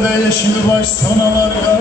yaş sonalar ya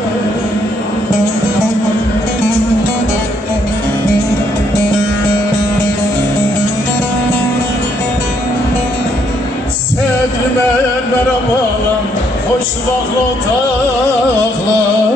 Sedri mermere bağlam Hoş vaklı otaklar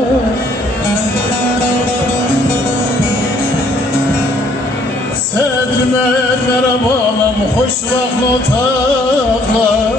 Sedri mermere bağlam Hoş vaklı otaklar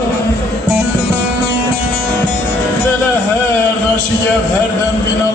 gevherden binalar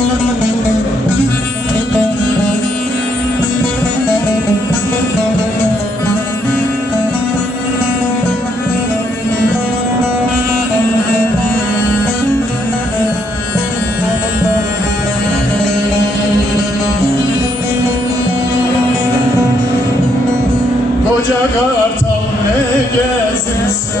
Koca kartal ne gezirse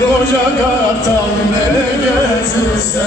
Koca kartal ne gezirse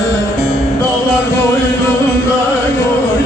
Dağlar koynunda koynunda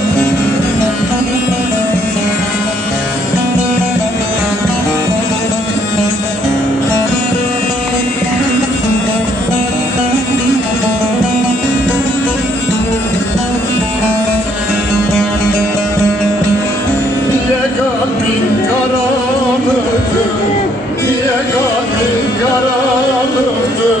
karanlıktı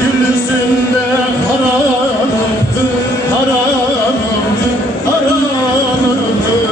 Gülüsünde karanlıktı Karanlıktı Karanlıktı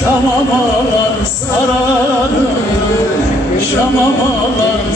Şamamalar sarardı Şamamalar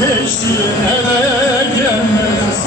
geçti ele gelmez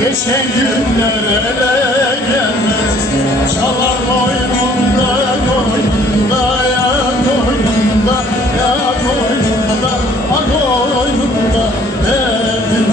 Geçen günler ele gelmez. Çalar boynunda koynunda ya koynunda ya koynunda ha koynunda derdin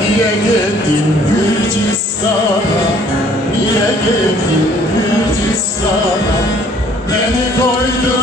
Niye gittin Gürcistan'a? Niye gittin Gürcistan'a? Beni koydun